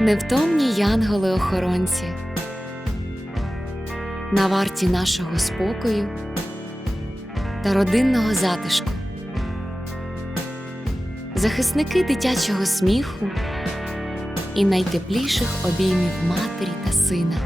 невтомні янголи-охоронці, на варті нашого спокою та родинного затишку, захисники дитячого сміху і найтепліших обіймів матері та сина.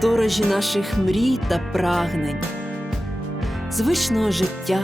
сторожі наших мрій та прагнень, звичного життя,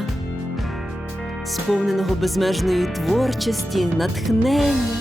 сповненого безмежної творчості, натхнення,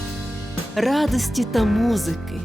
радості та музики.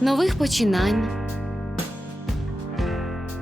нових починань,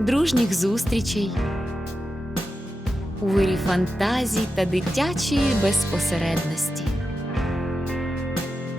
дружніх зустрічей, у вирі фантазій та дитячої безпосередності,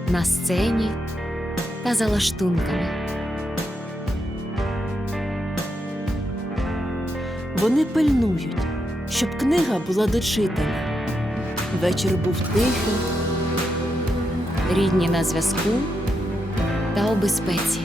на сцені та за лаштунками. Вони пильнують, щоб книга була дочитана. Вечір був тихим, рідні на зв'язку та у безпеці.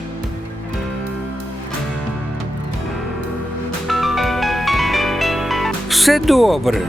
Все добре.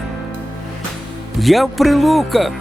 Я в прилуках.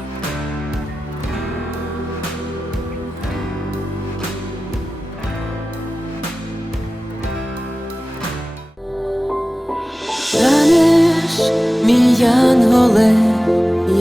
Мій янголе,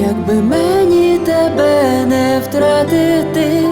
якби мені тебе не втратити,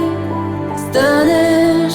станеш,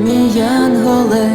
мій янголе,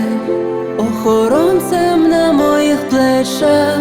охоронцем на моїх плечах,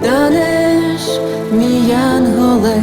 станеш, мій янголе,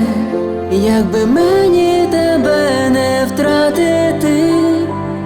якби мені тебе не втратити,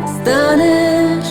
станеш,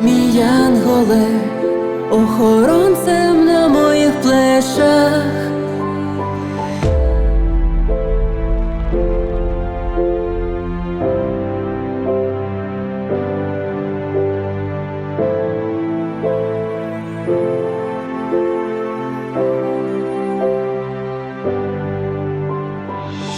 мій янголе necesito.